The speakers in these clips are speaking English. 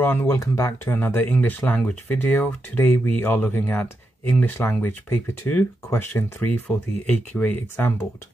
everyone, welcome back to another English language video. Today we are looking at English language paper 2, question 3 for the AQA exam board.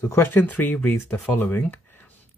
So question 3 reads the following.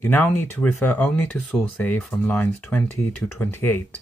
You now need to refer only to source A from lines 20 to 28.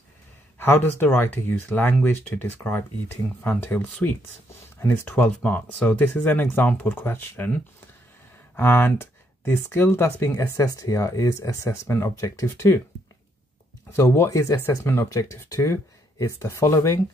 How does the writer use language to describe eating fantail sweets? And it's 12 marks. So this is an example question. And the skill that's being assessed here is assessment objective 2. So what is assessment objective 2? It's the following.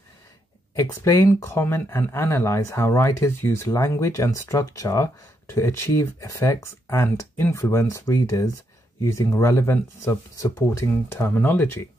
Explain, comment and analyze how writers use language and structure to achieve effects and influence readers using relevant supporting terminology.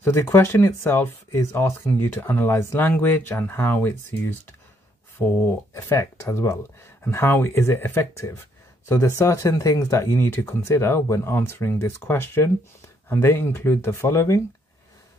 So the question itself is asking you to analyze language and how it's used for effect as well and how is it effective. So there's certain things that you need to consider when answering this question and they include the following.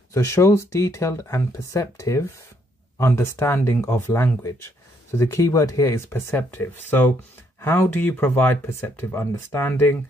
So shows detailed and perceptive understanding of language. So the key word here is perceptive. So how do you provide perceptive understanding?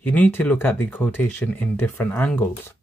You need to look at the quotation in different angles.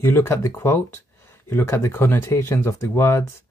You look at the quote, you look at the connotations of the words,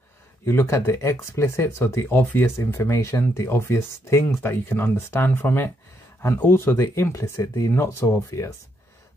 you look at the explicit, so the obvious information, the obvious things that you can understand from it, and also the implicit, the not so obvious.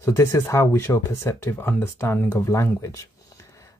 So this is how we show perceptive understanding of language.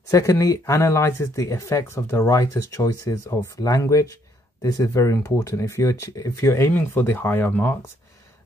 Secondly, analyzes the effects of the writer's choices of language. This is very important. If you're if you're aiming for the higher marks,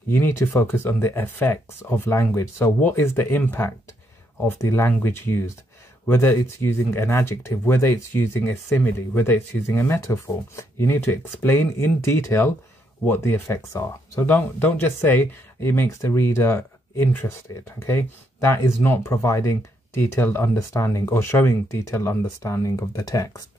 you need to focus on the effects of language. So what is the impact of the language used? Whether it's using an adjective, whether it's using a simile, whether it's using a metaphor. You need to explain in detail what the effects are. So don't don't just say it makes the reader interested okay? That is not providing detailed understanding or showing detailed understanding of the text.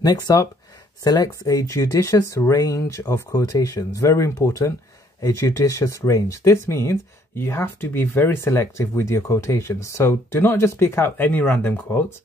Next up selects a judicious range of quotations. Very important a judicious range. This means you have to be very selective with your quotations. So do not just pick out any random quotes.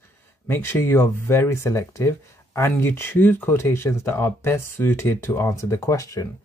Make sure you are very selective and you choose quotations that are best suited to answer the question.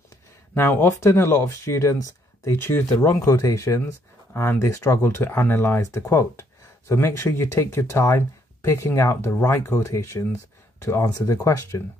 Now often a lot of students they choose the wrong quotations and they struggle to analyze the quote. So make sure you take your time picking out the right quotations to answer the question.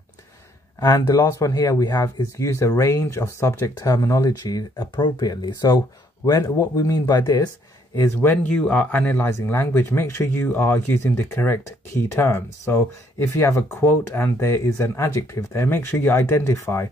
And the last one here we have is use a range of subject terminology appropriately. So when what we mean by this is when you are analyzing language, make sure you are using the correct key terms. So if you have a quote and there is an adjective there, make sure you identify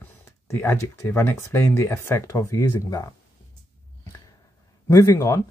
the adjective and explain the effect of using that. Moving on,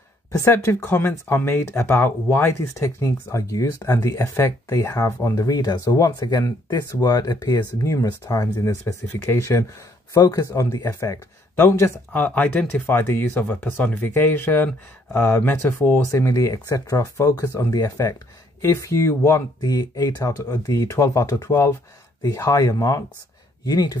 perceptive comments are made about why these techniques are used and the effect they have on the reader. So once again, this word appears numerous times in the specification. Focus on the effect. Don't just uh, identify the use of a personification, uh, metaphor, simile, etc. Focus on the effect. If you want the 8 out of the 12 out of 12, the higher marks, you need to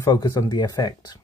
focus on the effect.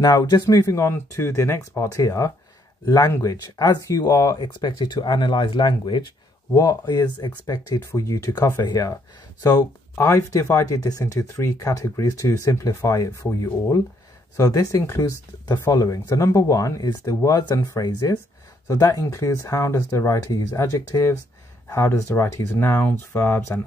Now, just moving on to the next part here, language. As you are expected to analyze language, what is expected for you to cover here? So I've divided this into three categories to simplify it for you all. So this includes the following. So number one is the words and phrases. So that includes how does the writer use adjectives, how does the writer use nouns, verbs and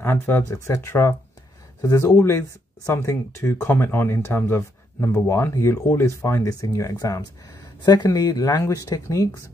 adverbs, etc. So there's always something to comment on in terms of number one you'll always find this in your exams. Secondly language techniques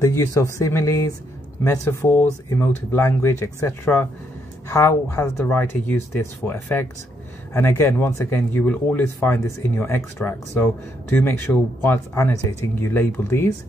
the use of similes metaphors emotive language etc how has the writer used this for effect and again once again you will always find this in your extract so do make sure whilst annotating you label these.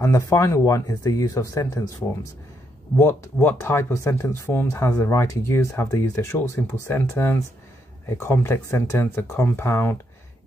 And the final one is the use of sentence forms. What what type of sentence forms has the writer used? Have they used a short simple sentence a complex sentence a compound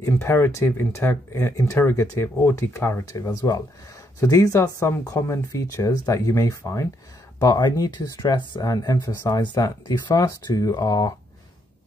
imperative, inter uh, interrogative, or declarative as well. So these are some common features that you may find, but I need to stress and emphasize that the first two are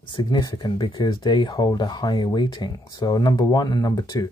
significant because they hold a higher weighting. So number one and number two.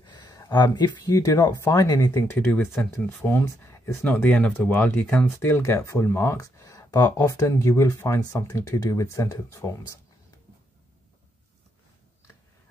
Um, if you do not find anything to do with sentence forms, it's not the end of the world. You can still get full marks, but often you will find something to do with sentence forms.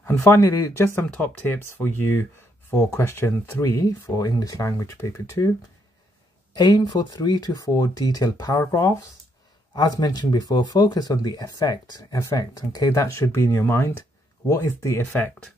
And finally, just some top tips for you for question 3 for English language paper 2. Aim for three to four detailed paragraphs. As mentioned before, focus on the effect. Effect, okay, that should be in your mind. What is the effect?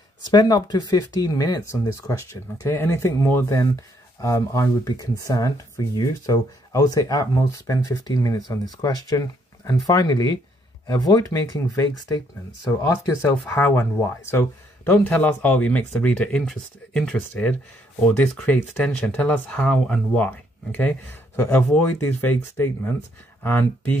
Spend up to 15 minutes on this question, okay? Anything more than um, I would be concerned for you. So I would say at most spend 15 minutes on this question. And finally, avoid making vague statements. So ask yourself how and why. So don't tell us, oh, it makes the reader interest, interested or this creates tension. Tell us how and why. Okay, so avoid these vague statements and be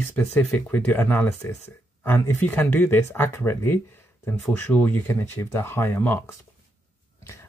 specific with your analysis. And if you can do this accurately, then for sure you can achieve the higher marks.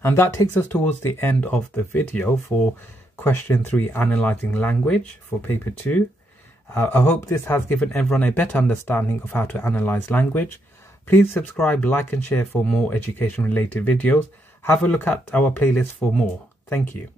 And that takes us towards the end of the video for question three, analyzing language for paper two. Uh, I hope this has given everyone a better understanding of how to analyze language. Please subscribe, like and share for more education related videos. Have a look at our playlist for more. Thank you.